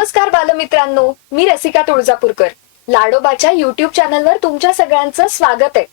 नमस्कार बालमित्रांनो मी रसिका तुळजापूरकर. लाडोबाच्या युट्यूब चॅनलवर तुमच्या सगळ्यांचं स्वागत आहे.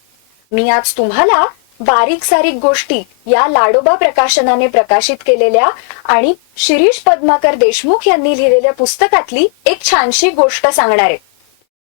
मी आज तुम्हाला बारीक सारीक गोष्टी या लाडोबा प्रकाशनाने प्रकाशित केलेल्या आणि शिरीष पद्माकर देशमुख यांनी लिहिलेल्या पुस्तकातली एक छानशी गोष्ट सांगणार आहे.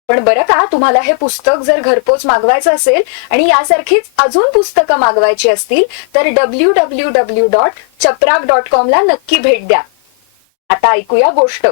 पण बरं का तुम्हाला हे पुस्तक जर घरपोच मागवायचं असेल आणि यासारखीच अजून पुस्तकं मागवायची असतील तर W W W dot Chaprak dot com ला नक्की भेट द्या. आता ऐकूया गोष्ट.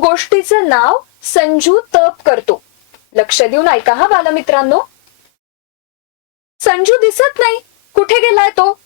गोष्टीचं नाव संजू तप करतो. लक्ष देऊन ऐका हा बालमित्रांनो. संजू दिसत नाही. कुठे गेलाय तो?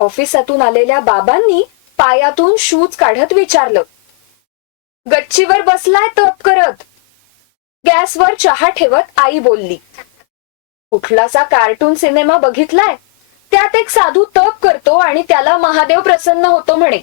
ऑफिसातून आलेल्या बाबांनी पायातून शूज काढत विचारलं. गच्चीवर बसलाय तप करत. गॅसवर चहा ठेवत आई बोलली. कुठलासा कार्टून सिनेमा बघितलाय? त्यात एक साधू तप करतो आणि त्याला महादेव प्रसन्न होतो म्हणे.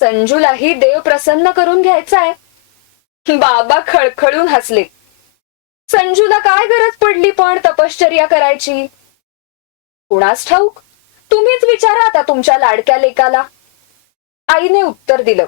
संजूलाही देव प्रसन्न करून घ्यायचा आहे बाबा खळखळून हसले. संजूला काय गरज पडली पण तपश्चर्या करायची? कुणास ठाऊक? तुम्हीच विचारा आता तुमच्या लाडक्या लेकाला. आईने उत्तर दिलं.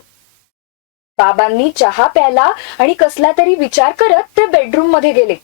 बाबांनी चहा प्याला आणि कसला तरी विचार करत ते बेडरूममध्ये गेले.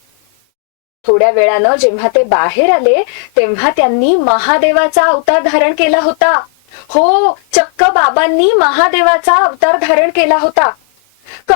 थोड्या वेळानं जेव्हा ते बाहेर आले तेव्हा त्यांनी महादेवाचा अवतार धारण केला होता. हो चक्क बाबांनी महादेवाचा अवतार धारण केला होता.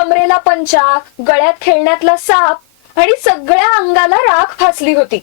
कमरेला पंचा गळ्यात खेळण्यातला साप आणि सगळ्या अंगाला राख फासली होती.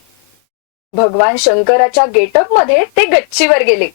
भगवान शंकराच्या गेटअपमध्ये ते गच्चीवर गेले.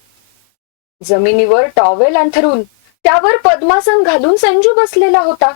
जमिनीवर टॉवेल अंथरून त्यावर पद्मासन घालून संजू बसलेला होता.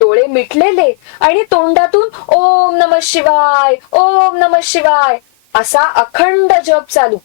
डोळे मिटलेले आणि तोंडातून ओम नम शिवाय ओम नम शिवाय असा अखंड जप चालू.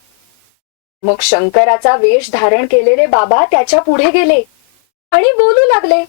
मग शंकराचा वेश धारण केलेले बाबा त्याच्या पुढे गेले आणि बोलू लागले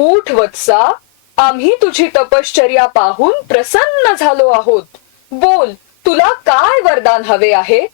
उठ वत्सा आम्ही तुझी तपश्चर्या पाहून प्रसन्न झालो आहोत. बोल तुला काय वरदान हवे आहे?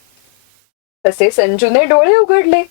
तसे संजूने डोळे उघडले.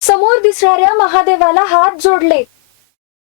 समोर दिसणाऱ्या महादेवाला हात जोडले.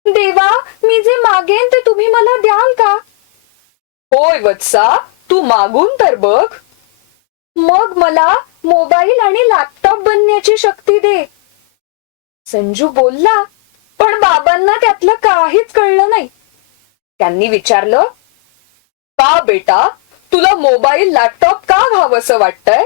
देवा मी जे मागेन ते तुम्ही मला द्याल का? होय वत्सा तू मागून तर बघ. मग मला मोबाईल आणि लॅपटॉप बनण्याची शक्ती दे. संजू बोलला पण बाबांना त्यातलं काहीच कळलं नाही. त्यांनी विचारलं का बेटा तुला मोबाईल लॅपटॉप का व्हावंसं वाटतंय?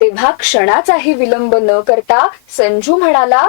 तेव्हा क्षणाचाही विलंब न करता संजू म्हणाला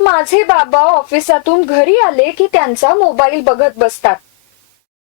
माझे बाबा ऑफिसातून घरी आले की त्यांचा मोबाईल बघत बसतात.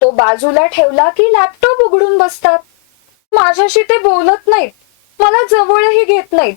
तो बाजूला ठेवला की लॅपटॉप उघडून बसतात. माझ्याशी ते बोलत नाहीत. मला जवळही घेत नाहीत.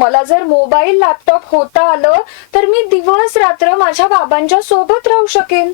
मला जर मोबाईल लॅपटॉप होता आलं तर मी दिवस रात्र माझ्या बाबांच्या सोबत राहू शकेन.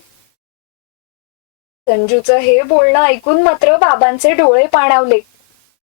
संजूचं हे बोलणं ऐकून मात्र बाबांचे डोळे पाणावले.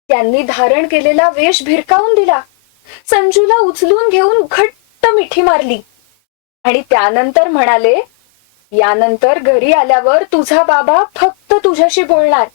त्यांनी धारण केलेला वेश भिरकावून दिला. संजूला उचलून घेऊन घट्ट मिठी मारली. आणि त्यानंतर म्हणाले यानंतर घरी आल्यावर तुझा बाबा फक्त तुझ्याशी बोलणार.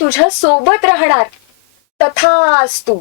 तुझ्या सोबत राहणार. तथास्तु.